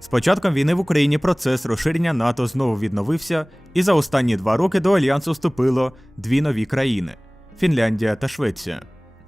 З початком війни в Україні процес розширення НАТО знову відновився, і за останні два роки до альянсу вступило дві нові країни Фінляндія та Швеція.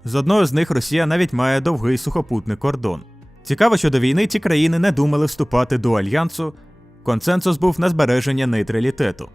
З одною з них Росія навіть має довгий сухопутний кордон. Цікаво, що до війни ці країни не думали вступати до альянсу. Консенсус був на збереження нейтралітету.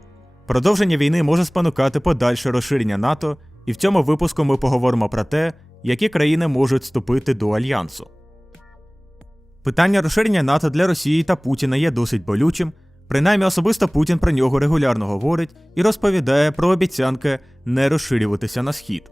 Продовження війни може спонукати подальше розширення НАТО, і в цьому випуску ми поговоримо про те, які країни можуть вступити до альянсу. Питання розширення НАТО для Росії та Путіна є досить болючим. Принаймні особисто Путін про нього регулярно говорить і розповідає про обіцянки не розширюватися на схід.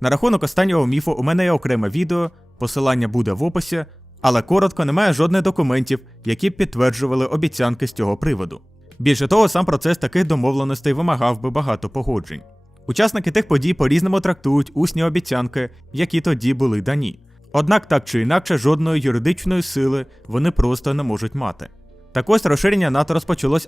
На рахунок останнього міфу у мене є окреме відео, посилання буде в описі, але коротко немає жодних документів, які б підтверджували обіцянки з цього приводу. Більше того, сам процес таких домовленостей вимагав би багато погоджень. Учасники тих подій по-різному трактують усні обіцянки, які тоді були дані. Однак так чи інакше жодної юридичної сили вони просто не можуть мати. Так ось розширення НАТО розпочалось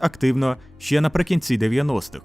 активно ще наприкінці 90-х.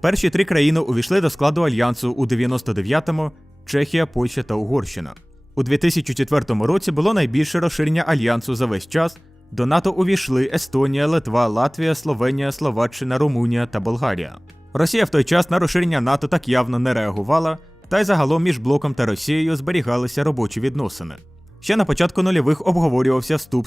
Перші три країни увійшли до складу альянсу у 99-му Чехія, Польща та Угорщина. У 2004 році було найбільше розширення альянсу за весь час. До НАТО увійшли Естонія, Литва, Латвія, Словенія, Словаччина, Румунія та Болгарія. Росія в той час на розширення НАТО так явно не реагувала, та й загалом між блоком та Росією зберігалися робочі відносини. Ще на початку нульових обговорювався вступ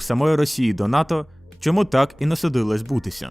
самої Росії до НАТО, чому так і не судилось бутися.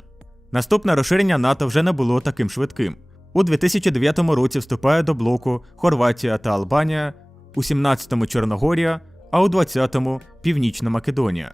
Наступне розширення НАТО вже не було таким швидким. У 2009 році вступає до блоку Хорватія та Албанія, у 17-му Чорногорія, а у 20-му Північна Македонія.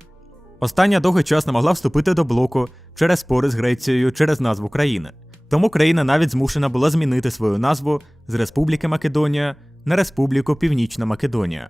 Остання довгий час не могла вступити до блоку через спори з Грецією через назву країни. Тому країна навіть змушена була змінити свою назву з Республіки Македонія на Республіку Північна Македонія.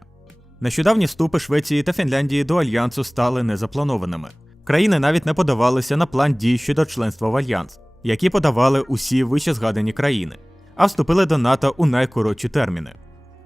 Нещодавні вступи Швеції та Фінляндії до альянсу стали незапланованими. Країни навіть не подавалися на план дій щодо членства в альянс, які подавали усі вище згадані країни, а вступили до НАТО у найкоротші терміни.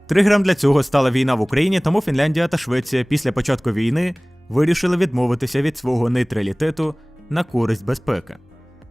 Тригером для цього стала війна в Україні, тому Фінляндія та Швеція після початку війни вирішили відмовитися від свого нейтралітету на користь безпеки.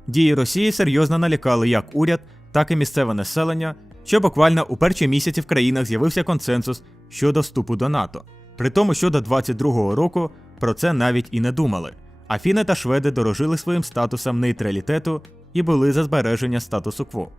Дії Росії серйозно налякали як уряд, так і місцеве населення, що буквально у перші місяці в країнах з'явився консенсус щодо вступу до НАТО. При тому, що до 22-го року про це навіть і не думали. А фіни та шведи дорожили своїм статусом нейтралітету і були за збереження статусу кво.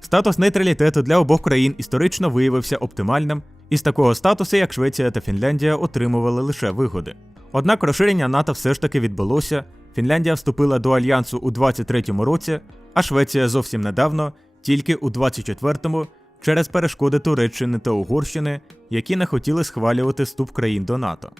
Статус нейтралітету для обох країн історично виявився оптимальним, і з такого статусу, як Швеція та Фінляндія, отримували лише вигоди. Однак розширення НАТО все ж таки відбулося. Фінляндія вступила до альянсу у 23-му році, а Швеція зовсім недавно, тільки у 24-му, через перешкоди Туреччини та Угорщини, які не хотіли схвалювати вступ країн до НАТО.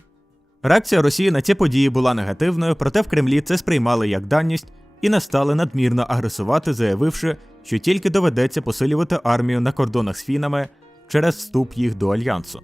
Реакція Росії на ці події була негативною, проте в Кремлі це сприймали як даність і не стали надмірно агресувати, заявивши, що тільки доведеться посилювати армію на кордонах з фінами через вступ їх до альянсу.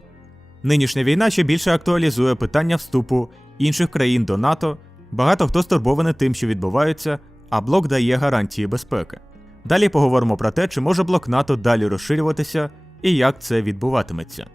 Нинішня війна ще більше актуалізує питання вступу інших країн до НАТО. Багато хто стурбований тим, що відбувається, а блок дає гарантії безпеки. Далі поговоримо про те, чи може блок НАТО далі розширюватися і як це відбуватиметься.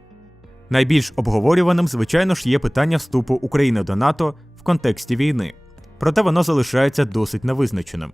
Найбільш обговорюваним, звичайно ж, є питання вступу України до НАТО в контексті війни, проте воно залишається досить невизначеним.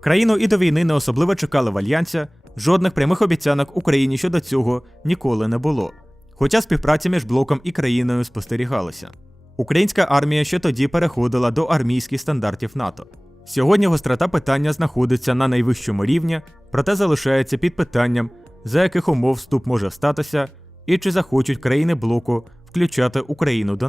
Країну і до війни не особливо чекали в альянсі, жодних прямих обіцянок Україні щодо цього ніколи не було. Хоча співпраця між блоком і країною спостерігалася. Українська армія ще тоді переходила до армійських стандартів НАТО. Сьогодні гострота питання знаходиться на найвищому рівні, проте залишається під питанням, за яких умов вступ може статися, і чи захочуть країни блоку включати Україну до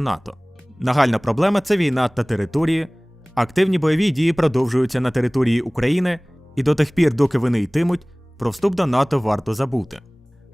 НАТО. Нагальна проблема це війна та території. Активні бойові дії продовжуються на території України, і до тих пір, доки вони йтимуть, про вступ до НАТО варто забути.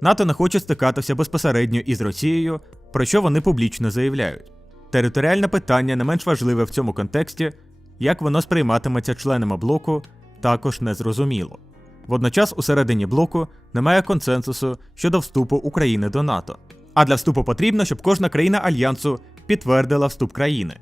НАТО не хоче стикатися безпосередньо із Росією, про що вони публічно заявляють. Територіальне питання не менш важливе в цьому контексті, як воно сприйматиметься членами блоку, також незрозуміло. Водночас усередині блоку немає консенсусу щодо вступу України до НАТО. А для вступу потрібно, щоб кожна країна альянсу підтвердила вступ країни.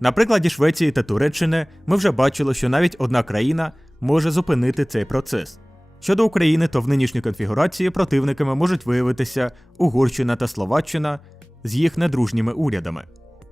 На прикладі Швеції та Туреччини ми вже бачили, що навіть одна країна може зупинити цей процес. Щодо України, то в нинішній конфігурації противниками можуть виявитися Угорщина та Словаччина з їх недружніми урядами.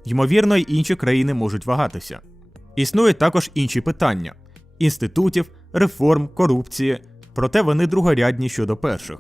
Ймовірно, й інші країни можуть вагатися. Існують також інші питання: інститутів, реформ, корупції, проте вони другорядні щодо перших.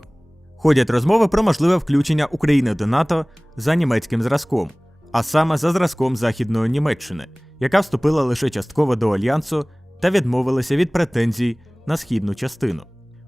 Ходять розмови про можливе включення України до НАТО за німецьким зразком, а саме за зразком Західної Німеччини, яка вступила лише частково до альянсу та відмовилася від претензій на східну частину.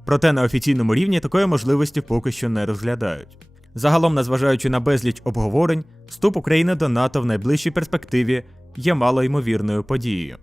Проте на офіційному рівні такої можливості поки що не розглядають. Загалом, незважаючи на безліч обговорень, вступ України до НАТО в найближчій перспективі є малоймовірною подією.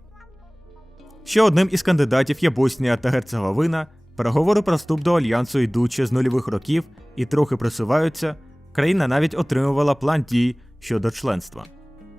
Ще одним із кандидатів є Боснія та Герцеговина. Переговори про вступ до альянсу ще з нульових років і трохи просуваються. Країна навіть отримувала план дій щодо членства.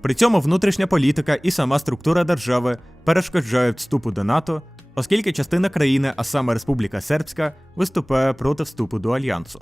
При цьому внутрішня політика і сама структура держави перешкоджають вступу до НАТО, оскільки частина країни, а саме Республіка Сербська, виступає проти вступу до альянсу.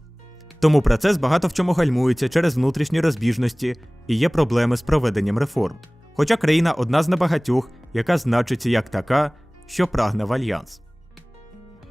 Тому процес багато в чому гальмується через внутрішні розбіжності і є проблеми з проведенням реформ. Хоча країна одна з небагатьох, яка значиться як така, що прагне в альянс.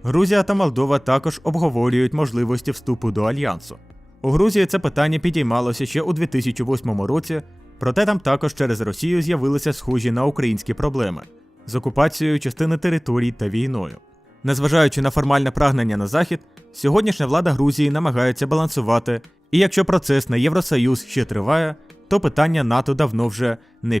Грузія та Молдова також обговорюють можливості вступу до альянсу. У Грузії це питання підіймалося ще у 2008 році, проте там також через Росію з'явилися схожі на українські проблеми з окупацією частини територій та війною. Незважаючи на формальне прагнення на захід, сьогоднішня влада Грузії намагається балансувати, і якщо процес на Євросоюз ще триває, то питання НАТО давно вже не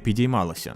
підіймалося.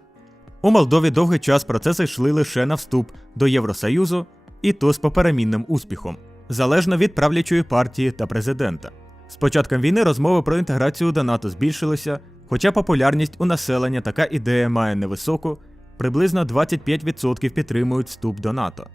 У Молдові довгий час процеси йшли лише на вступ до Євросоюзу, і то з поперемінним успіхом, залежно від правлячої партії та президента. З початком війни розмови про інтеграцію до НАТО збільшилися, хоча популярність у населення така ідея має невисоку, приблизно 25% підтримують вступ до НАТО.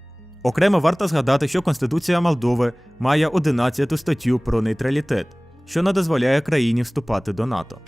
Окремо варто згадати, що Конституція Молдови має 11 статтю про нейтралітет, що не дозволяє країні вступати до НАТО.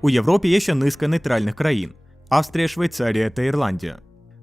У Європі є ще низка нейтральних країн Австрія, Швейцарія та Ірландія.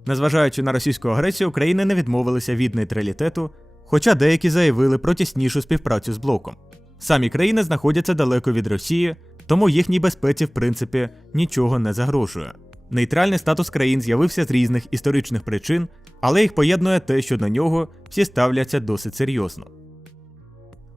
Незважаючи на російську агресію, країни не відмовилися від нейтралітету, хоча деякі заявили про тіснішу співпрацю з блоком. Самі країни знаходяться далеко від Росії, тому їхній безпеці, в принципі, нічого не загрожує. Нейтральний статус країн з'явився з різних історичних причин, але їх поєднує те, що до нього всі ставляться досить серйозно.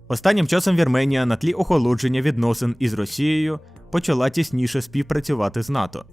Останнім часом Вірменія на тлі охолодження відносин із Росією почала тісніше співпрацювати з НАТО.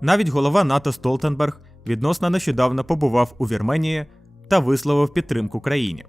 Навіть голова НАТО Столтенберг відносно нещодавно побував у Вірменії та висловив підтримку країні.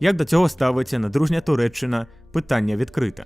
Як до цього ставиться недружня Туреччина, питання відкрите.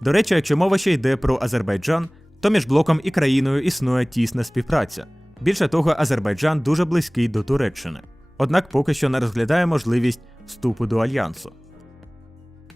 До речі, якщо мова ще йде про Азербайджан, то між блоком і країною існує тісна співпраця. Більше того, Азербайджан дуже близький до Туреччини, однак поки що не розглядає можливість вступу до альянсу.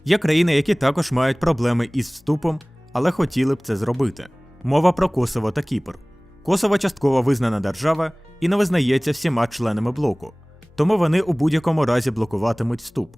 Є країни, які також мають проблеми із вступом, але хотіли б це зробити. Мова про Косово та Кіпр. Косово частково визнана держава і не визнається всіма членами блоку, тому вони у будь-якому разі блокуватимуть вступ.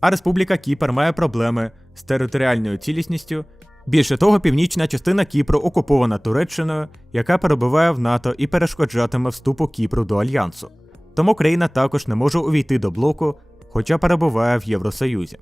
А Республіка Кіпр має проблеми з територіальною цілісністю. Більше того, північна частина Кіпру окупована Туреччиною, яка перебуває в НАТО і перешкоджатиме вступу Кіпру до альянсу. Тому країна також не може увійти до блоку, хоча перебуває в Євросоюзі.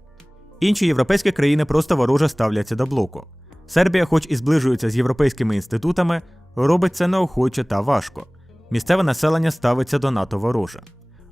Інші європейські країни просто вороже ставляться до блоку. Сербія, хоч і зближується з європейськими інститутами, робить це неохоче та важко. Місцеве населення ставиться до НАТО вороже.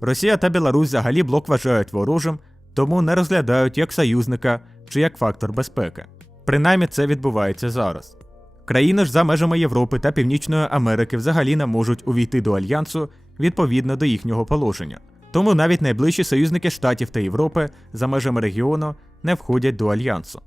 Росія та Білорусь взагалі блок вважають ворожим, тому не розглядають як союзника чи як фактор безпеки. Принаймні це відбувається зараз. Країни ж за межами Європи та Північної Америки взагалі не можуть увійти до альянсу відповідно до їхнього положення. Тому навіть найближчі союзники Штатів та Європи за межами регіону не входять до альянсу.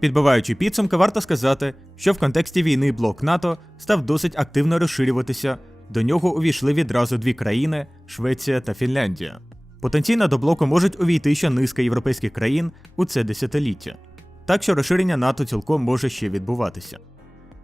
Підбиваючи підсумки, варто сказати, що в контексті війни блок НАТО став досить активно розширюватися. До нього увійшли відразу дві країни Швеція та Фінляндія. Потенційно до блоку можуть увійти ще низка європейських країн у це десятиліття. Так що розширення НАТО цілком може ще відбуватися.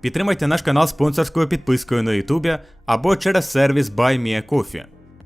Підтримайте наш канал спонсорською підпискою на Ютубі або через сервіс BuyMeACoffee.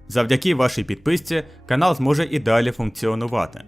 Завдяки вашій підписці канал зможе і далі функціонувати.